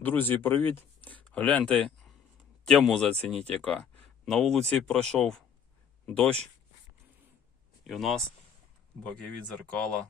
Друзі, привіт! Гляньте, тему зацініть яка. На вулиці пройшов дощ, і у нас бокові дзеркала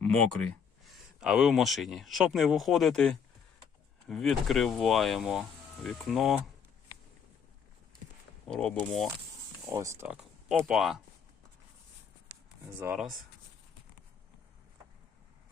мокрі. А ви в машині. Щоб не виходити, відкриваємо вікно. Робимо ось так. Опа! Зараз.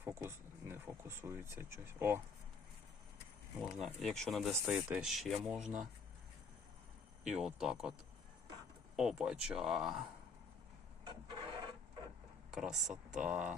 Фокус не фокусується щось. О! Можна, якщо не достаєте, ще можна. І отак от. Опача. Красота.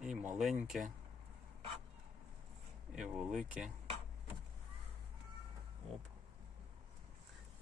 І маленьке. І велике. Оп.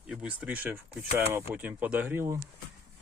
І швидше включаємо потім подогріву.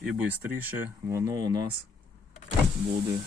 І швидше воно у нас буде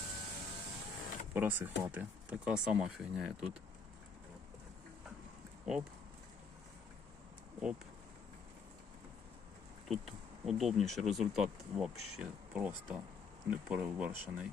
просихати. Така сама фігня і тут. Оп. Оп. Тут удобніший результат вообще просто не перевершений.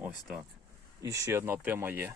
Ось так. І ще одна тема є.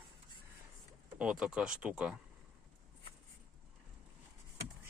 Отака штука.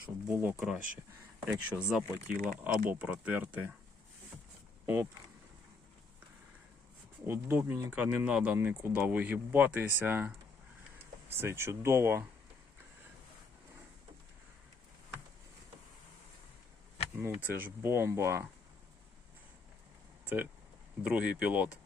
Щоб було краще. Якщо запотіло або протерти. Оп. Удобненько, не треба нікуди вигибатися. Все чудово. Ну це ж бомба. Це другий пілот.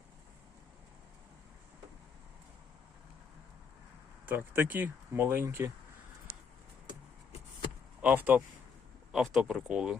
Так, такі маленькі авто, автоприколи.